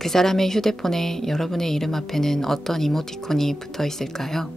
그 사람의 휴대폰에 여러분의 이름 앞에는 어떤 이모티콘이 붙어 있을까요?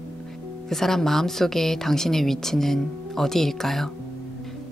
그 사람 마음속에 당신의 위치는 어디일까요?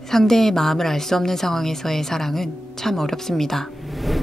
상대의 마음을 알 수 없는 상황에서의 사랑은 참 어렵습니다.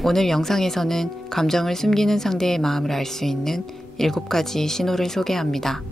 오늘 영상에서는 감정을 숨기는 상대의 마음을 알 수 있는 7가지 신호를 소개합니다.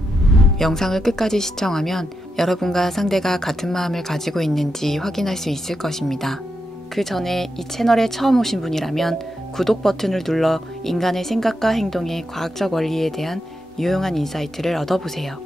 영상을 끝까지 시청하면 여러분과 상대가 같은 마음을 가지고 있는지 확인할 수 있을 것입니다. 그 전에 이 채널에 처음 오신 분이라면 구독 버튼을 눌러 인간의 생각과 행동의 과학적 원리에 대한 유용한 insight를 얻어보세요.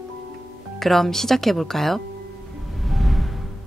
그럼 시작해 볼까요?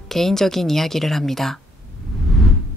개인적인 이야기를 합니다.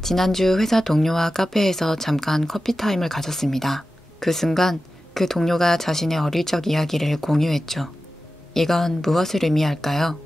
지난주 회사 동료와 카페에서 잠깐 커피 타임을 가졌습니다. 그 순간 그 동료가 자신의 어릴 적 이야기를 공유했죠. 이건 무엇을 의미할까요?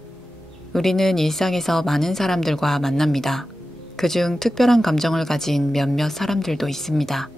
우리는 일상에서 많은 사람들과 만납니다. 그중 특별한 감정을 가진 몇몇 사람들도 있습니다.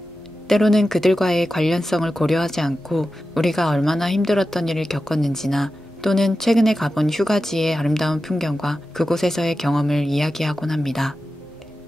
때로는 그들과의 관련성을 고려하지 않고 우리가 얼마나 힘들었던 일을 겪었는지나 또는 최근에 가본 휴가지의 아름다운 풍경과 그곳에서의 경험을 이야기하곤 합니다.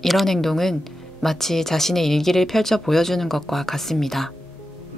이런 행동은 마치 자신의 일기를 펼쳐 보여주는 것과 같습니다.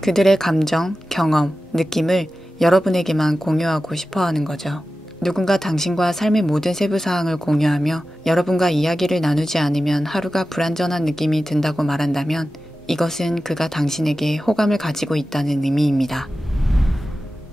그들의 감정, 경험, 느낌을 여러분에게만 공유하고 싶어 하는 거죠. 누군가 당신과 삶의 모든 세부 사항을 공유하며 여러분과 이야기를 나누지 않으면 하루가 불안전한 느낌이 든다고 말한다면 이것은 그가 당신에게 호감을 가지고 있다는 의미입니다.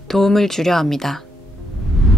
도움을 주려 합니다.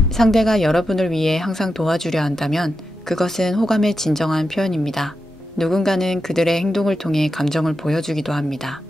상대가 여러분을 위해 항상 도와주려 한다면 그것은 호감의 진정한 표현입니다. 누군가는 그들의 행동을 통해 감정을 보여주기도 합니다.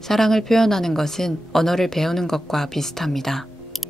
사랑을 표현하는 것은 언어를 배우는 것과 비슷합니다.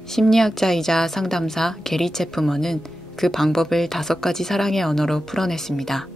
심리학자이자 상담사 게리 체프먼은 그 방법을 다섯 가지 사랑의 언어로 풀어냈습니다.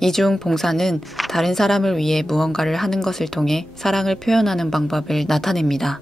이중 봉사는 다른 사람을 위해 무언가를 하는 것을 통해 사랑을 표현하는 방법을 나타냅니다.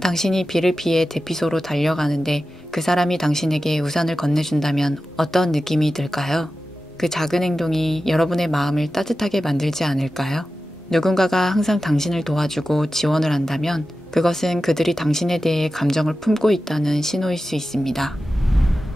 당신이 비를 피해 대피소로 달려가는데 그 사람이 당신에게 우산을 건네준다면 어떤 느낌이 들까요? 그 작은 행동이 여러분의 마음을 따뜻하게 만들지 않을까요? 누군가가 항상 당신을 도와주고 지원을 한다면 그것은 그들이 당신에 대해 감정을 품고 있다는 신호일 수 있습니다.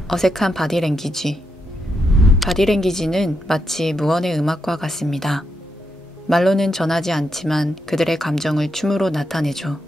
어색한 바디랭귀지. 바디랭귀지는 마치 무언의 음악과 같습니다. 말로는 전하지 않지만 그들의 감정을 춤으로 나타내죠.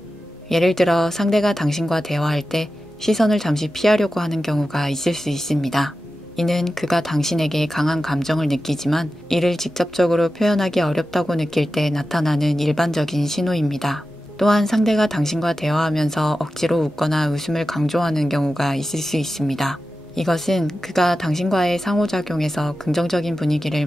예를 들어 상대가 당신과 대화할 때 시선을 잠시 피하려고 하는 경우가 있을 수 있습니다. 이는 그가 당신에게 강한 감정을 느끼지만 이를 직접적으로 표현하기 어렵다고 느낄 때 나타나는 일반적인 신호입니다. 또한 상대가 당신과 대화하면서 억지로 웃거나 웃음을 강조하는 경우가 있을 수 있습니다. 이것은 그가 당신과의 상호작용에서 긍정적인 분위기를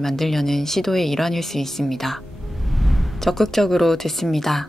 만들려는 시도의 일환일 수 있습니다. 적극적으로 듣습니다.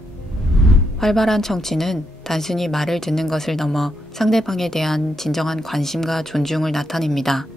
활발한 청취는 단순히 말을 듣는 것을 넘어 상대방에 대한 진정한 관심과 존중을 나타냅니다.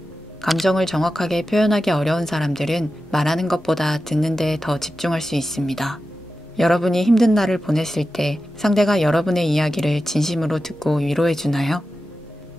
감정을 정확하게 표현하기 어려운 사람들은 말하는 것보다 듣는 데 더 집중할 수 있습니다. 여러분이 힘든 날을 보냈을 때 상대가 여러분의 이야기를 진심으로 듣고 위로해 주나요?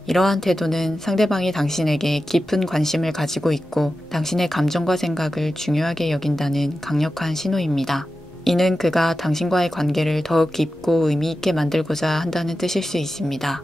이러한 태도는 상대방이 당신에게 깊은 관심을 가지고 있고 당신의 감정과 생각을 중요하게 여긴다는 강력한 신호입니다. 이는 그가 당신과의 관계를 더욱 깊고 의미 있게 만들고자 한다는 뜻일 수 있습니다.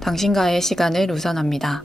당신과의 시간을 우선합니다.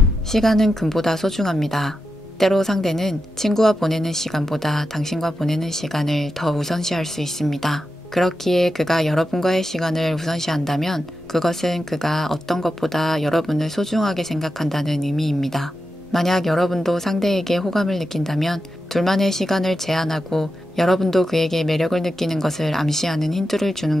시간은 금보다 소중합니다. 때로 상대는 친구와 보내는 시간보다 당신과 보내는 시간을 더 우선시할 수 있습니다. 그렇기에 그가 여러분과의 시간을 우선시한다면 그것은 그가 어떤 것보다 여러분을 소중하게 생각한다는 의미입니다. 만약 여러분도 상대에게 호감을 느낀다면 둘만의 시간을 제한하고 여러분도 그에게 매력을 느끼는 것을 암시하는 힌트를 주는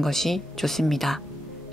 것이 좋습니다.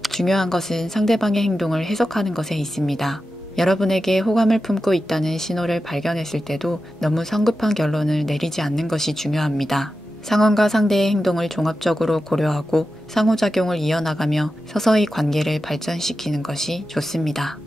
중요한 것은 상대방의 행동을 해석하는 것에 있습니다. 여러분에게 호감을 품고 있다는 신호를 발견했을 때도 너무 성급한 결론을 내리지 않는 것이 중요합니다. 상황과 상대의 행동을 종합적으로 고려하고 상호작용을 이어나가며 서서히 관계를 발전시키는 것이 좋습니다.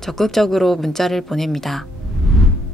적극적으로 문자를 보냅니다.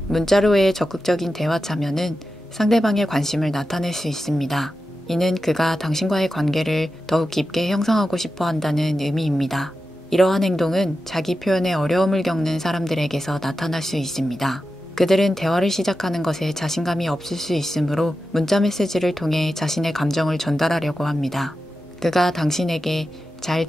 문자로의 적극적인 대화 참여는 상대방의 관심을 나타낼 수 있습니다. 이는 그가 당신과의 관계를 더욱 깊게 형성하고 싶어 한다는 의미입니다. 이러한 행동은 자기 표현에 어려움을 겪는 사람들에게서 나타날 수 있습니다. 그들은 대화를 시작하는 것에 자신감이 없을 수 있으므로 문자 메시지를 통해 자신의 감정을 전달하려고 합니다. 그가 당신에게 잘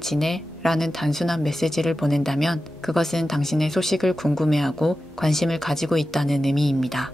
지내? 라는 단순한 메시지를 보낸다면 그것은 당신의 소식을 궁금해하고 관심을 가지고 있다는 의미입니다.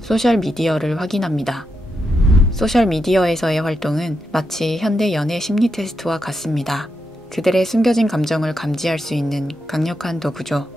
소셜미디어를 확인합니다. 소셜미디어에서의 활동은 마치 현대 연애 심리 테스트와 같습니다. 그들의 숨겨진 감정을 감지할 수 있는 강력한 도구죠.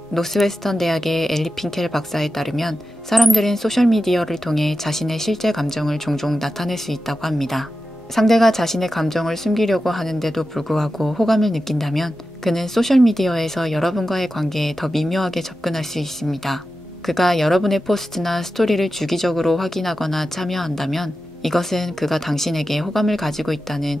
노스웨스턴 대학의 엘리 핑켈 박사에 따르면 사람들은 소셜미디어를 통해 자신의 실제 감정을 종종 나타낼 수 있다고 합니다. 상대가 자신의 감정을 숨기려고 하는데도 불구하고 호감을 느낀다면 그는 소셜미디어에서 여러분과의 관계에 더 미묘하게 접근할 수 있습니다. 그가 여러분의 포스트나 스토리를 주기적으로 확인하거나 참여한다면 이것은 그가 당신에게 호감을 가지고 있다는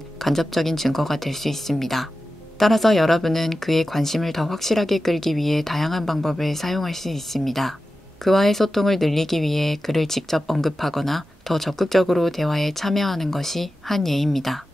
간접적인 증거가 될 수 있습니다. 따라서 여러분은 그의 관심을 더 확실하게 끌기 위해 다양한 방법을 사용할 수 있습니다. 그와의 소통을 늘리기 위해 그를 직접 언급하거나 더 적극적으로 대화에 참여하는 것이 한 예입니다.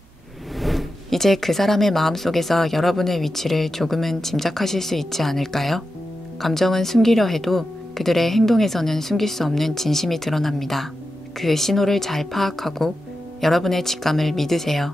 이제 그 사람의 마음속에서 여러분의 위치를 조금은 짐작하실 수 있지 않을까요? 감정은 숨기려 해도 그들의 행동에서는 숨길 수 없는 진심이 드러납니다. 그 신호를 잘 파악하고 여러분의 직감을 믿으세요.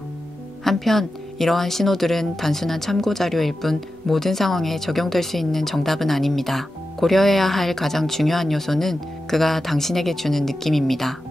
한편 이러한 신호들은 단순한 참고 자료일 뿐 모든 상황에 적용될 수 있는 정답은 아닙니다. 고려해야 할 가장 중요한 요소는 그가 당신에게 주는 느낌입니다.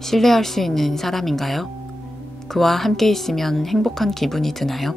신뢰할 수 있는 사람인가요? 그와 함께 있으면 행복한 기분이 드나요?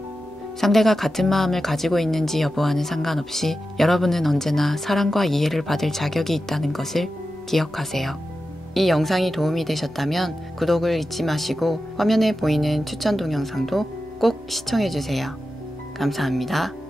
상대가 같은 마음을 가지고 있는지 여부와는 상관없이 여러분은 언제나 사랑과 이해를 받을 자격이 있다는 것을 기억하세요. 이 영상이 도움이 되셨다면 구독을 잊지 마시고 화면에 보이는 추천 동영상도 꼭 시청해주세요. 감사합니다.